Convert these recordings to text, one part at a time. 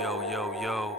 Yo, yo, yo.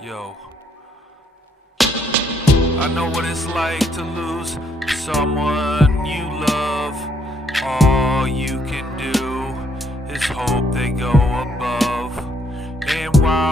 Yo. I know what it's like to lose someone you love.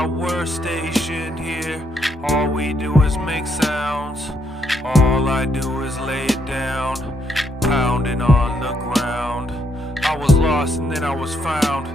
While we're stationed here, all we do is make sounds. All I do is lay it down, pounding on the ground. I was lost and then I was found.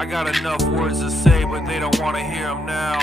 I got enough words to say, but they don't wanna hear them now.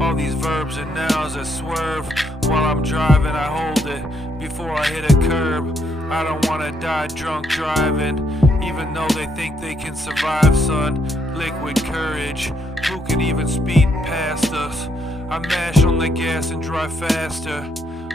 All these verbs and nouns that swerve while I'm driving, I hold it before I hit a curb. I don't wanna die drunk driving, even though they think they can survive, son. Liquid courage, who can even speed past us? I mash on the gas and drive faster.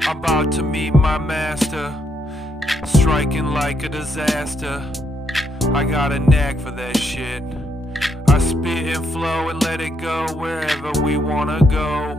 I'm about to meet my master, striking like a disaster. I got a knack for that shit. I spit and flow and let it go wherever we wanna go.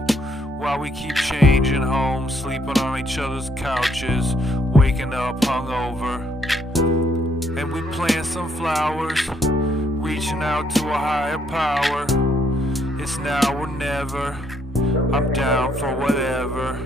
While we keep changing homes, sleeping on each other's couches, waking up hungover. And we plant some flowers, reaching out to a higher power. It's now or never, I'm down for whatever.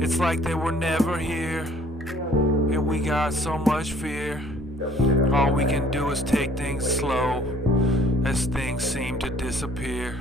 It's like they were never here, and we got so much fear. All we can do is take things slow as things seem to disappear.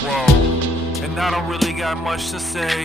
Whoa, and I don't really got much to say.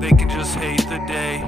They can just hate the day.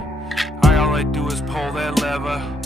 I all I do is pull that lever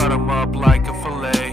cut them up like a fillet.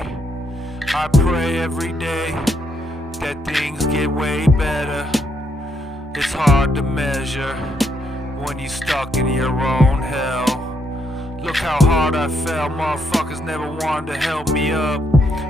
I pray every day that things get way better. It's hard to measure when you're stuck in your own hell. Look how hard I fell, motherfuckers never wanted to help me up.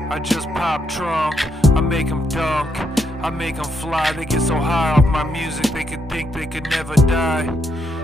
I just pop trunk, I make them dunk, I make them fly. They get so high off my music, they could think they could never die.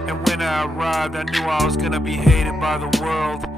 And when I arrived, I knew I was gonna be hated by the world.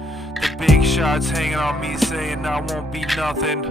Big shots hanging on me saying I won't be nothing.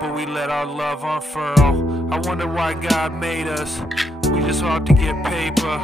But we let our love unfurl. I wonder why God made us. We just ought to get paper.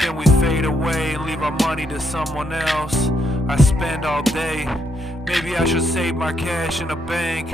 Then we fade away and leave our money to someone else. I spend all day. Maybe I should save my cash in a bank.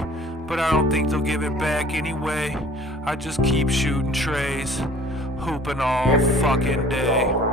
But I don't think they'll give it back anyway. I just keep shooting trays, hooping all fucking day.